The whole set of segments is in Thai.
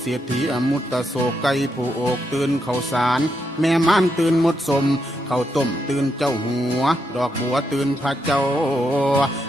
เสียทีอมุตตะโศกไก่ผู้โอกตื่นเขาสาร แม่ม้านตื่นหมดสม เขาต้มตื่นเจ้าหัว ดอกบัวตื่นพระเจ้า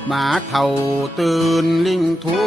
หมาเท่าตื่นลิงทู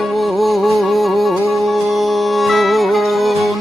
น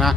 นะ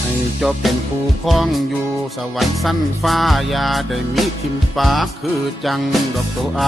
ให้เจ้าเป็นผู้คล้องอยู่สวรรค์สั้นฟ้ายาได้มีทิมฟ้าคือจังดอกตัวอ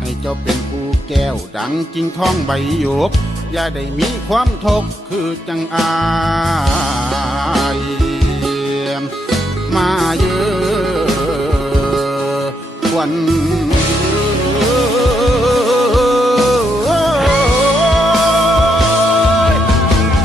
ให้เจ้าเป็นผู้แก้วดังจริงท้องใบหยก อย่าได้มีความทุกข์คือจังอายมาเยอะควัน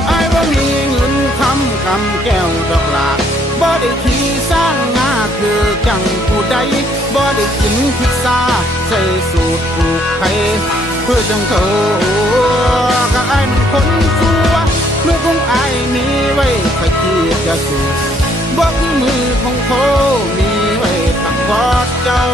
อ้บ่มีเงินคำคำแก้วดอกหลากบ่ได้ขี่สร้างงาคือจังผู้ใดบ่ได้กินพิซซ่าใส่สูตรผูกไทยเพื่อจังเขา ก็ไอ้มันคนชัวเมื่อคงอายมีไว้ขยี้จะสูบบ่คือมือของเขามีไว้ตักกอดเจ้า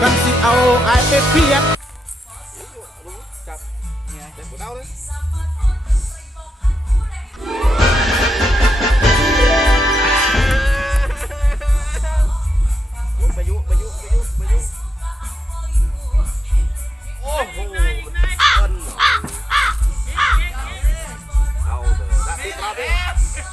กันสิเอาอายไปเพียดโ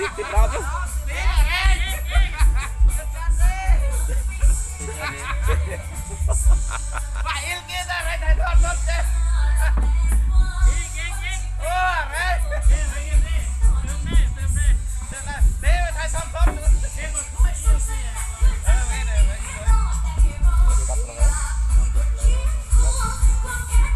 ติดติด